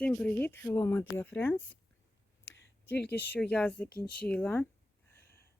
Всім привіт! Hello, my dear friends! Тільки що я закінчила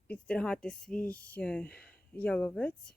підстригати свій е, яловець.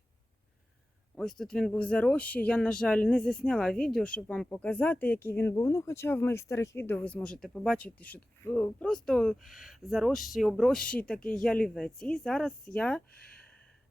Ось тут він був зарощий. Я, на жаль, не засняла відео, щоб вам показати, який він був. Ну, хоча в моїх старих відео ви зможете побачити, що тут просто заросший, оброщий такий ялівець. І зараз я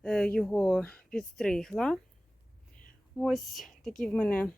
е, його підстригла. Ось такі в мене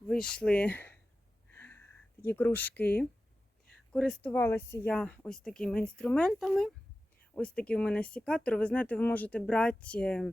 вийшли такі кружки. Користувалася я ось такими інструментами. Ось такий у мене секатор. Ви знаєте, ви можете брати. е,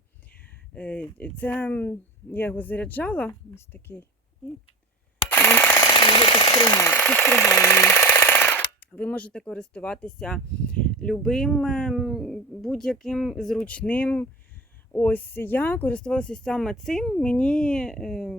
е, Це я його заряджала, ось такий, і. Ви можете користуватися любим ем, будь-яким зручним. Ось я користувалася саме цим. Мені е,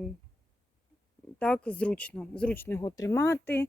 так зручно. Зручно його тримати.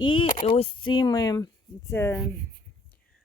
І ось цими це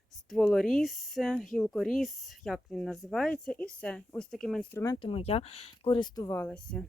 стволоріз, гілкоріз, як він називається, і все. Ось такими інструментами я користувалася.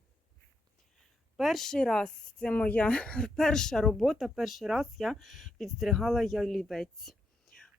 Перший раз це моя перша робота, перший раз я підстригала ялівець.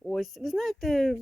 Ось, ви знаєте,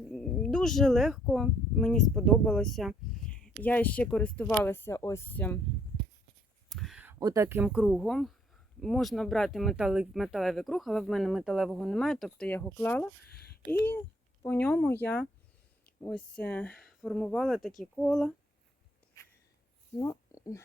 дуже легко, мені сподобалося. Я ще користувалася ось ем, отаким кругом. Можна брати металевий, круг, але в мене металевого немає, тобто я його клала. І по ньому я ось е, формувала такі кола. Ну,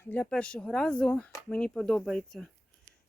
для першого разу мені подобається.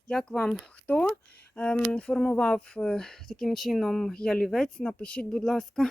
Як вам хто ем, формував е, таким чином ялівець, напишіть, будь ласка.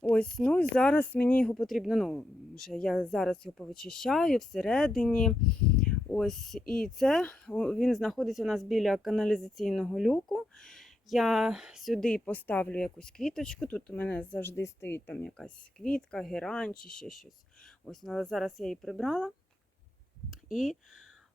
Ось, ну і зараз мені його потрібно, ну, вже я зараз його повичищаю всередині. Ось, і це він знаходиться у нас біля каналізаційного люку. Я сюди поставлю якусь квіточку. Тут у мене завжди стоїть там якась квітка, герань чи ще щось. Ось, але зараз я її прибрала. І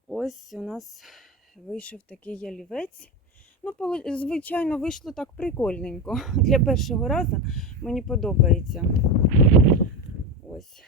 ось у нас вийшов такий ялівець. Ну, звичайно, вийшло так прикольненько. Для першого разу мені подобається. Ось.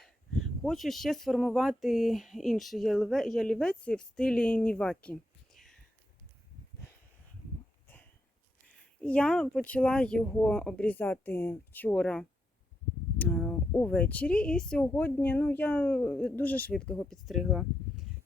Хочу ще сформувати інший яліве- ялівець в стилі Нівакі. Я почала його обрізати вчора е, увечері, і сьогодні ну, я дуже швидко його підстригла.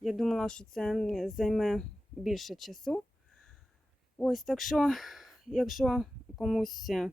Я думала, що це займе більше часу. Ось так що, якщо комусь е,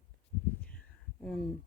ем,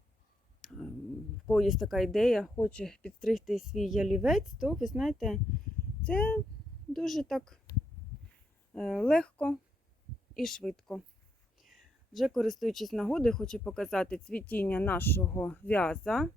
в кого є така ідея, хоче підстригти свій ялівець, то ви знаєте, це дуже так е, легко і швидко. Вже користуючись нагодою, хочу показати цвітіння нашого в'яза.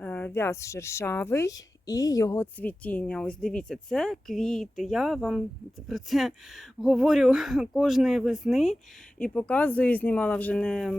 Е, В'яз шершавий і його цвітіння. Ось дивіться, це квіти. Я вам про це говорю кожної весни і показую, знімала вже не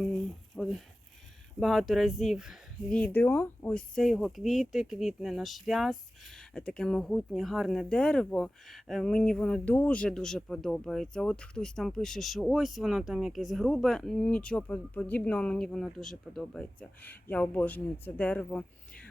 багато разів відео. Ось це його квіти, квітне наш в'яз, е, таке могутнє, гарне дерево. Е, Мені воно дуже-дуже подобається. От хтось там пише, що ось воно там якесь грубе, нічого подібного, мені воно дуже подобається. Я обожнюю це дерево.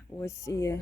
Ось і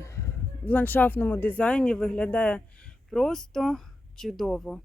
в ландшафтному дизайні виглядає просто чудово.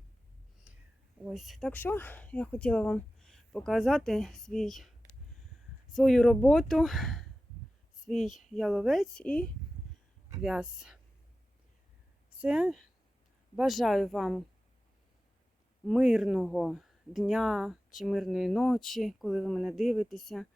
Ось так що я хотіла вам показати свій, свою роботу, свій яловець і в'яз. Все. Бажаю вам мирного дня чи мирної ночі, коли ви мене дивитеся.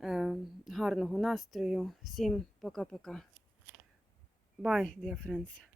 Е, Гарного настрою. Всім пока-пока. Bye, dear friends.